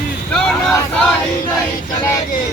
तानाशाही नहीं चलेगी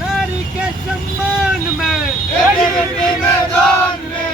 नारी के सम्मान में एबीवीपी मैदान में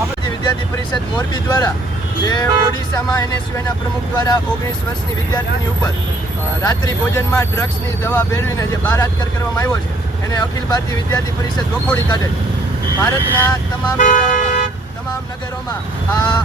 આપણી વિદ્યાર્થી પરિષદ મોરબી દ્વારા જે ઓડિશામાં એનએસયુના પ્રમુખ દ્વારા ઓગણીસ વર્ષની વિદ્યાર્થીની ઉપર અ, રાત્રિ ભોજનમાં ડ્રગ્સની દવા ભેળવીને જે બહારાત્કાર કરવામાં આવ્યો છે એને અખિલ ભારતીય વિદ્યાર્થી પરિષદ વખોડી કાઢે છે ભારતના તમામ જિલ્લાઓમાં તમામ નગરોમાં આ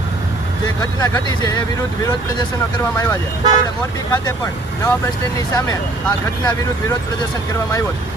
જે ઘટના ઘટી છે એ વિરુદ્ધ વિરોધ પ્રદર્શનો કરવામાં આવ્યા છે. આપણે મોરબી ખાતે પણ નવા બસ સ્ટેન્ડની સામે આ ઘટના વિરુદ્ધ વિરોધ પ્રદર્શન કરવામાં આવ્યો છે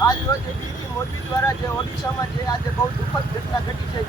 આજ રોજ એબીપી મોરબી દ્વારા જે ઓડિશામાં જે આજે બહુ ઘટના ઘટી છે,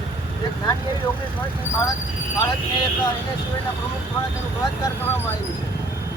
એક નાની એવી ઓગણીસ વર્ષની બાળક, બાળકને એક એનએસયુના પ્રમુખ દ્વારા બળાત્કાર કરવામાં આવ્યું છે.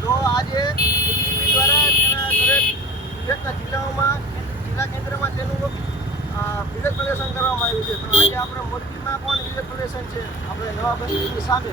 તો આજે એબીપી દ્વારા તેના દરેક જિલ્લાઓમાં જિલ્લા કેન્દ્રમાં તેનું અ, વિરોધ પ્રદર્શન કરવામાં આવ્યું છે. પણ આજે આપણે મોરબીમાં પણ વિરોધ છે. આપણે નવા સામે.